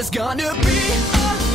There's gonna be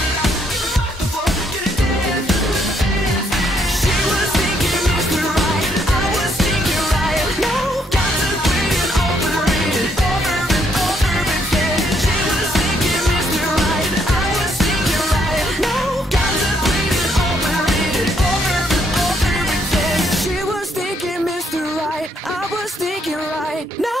I was thinking right now.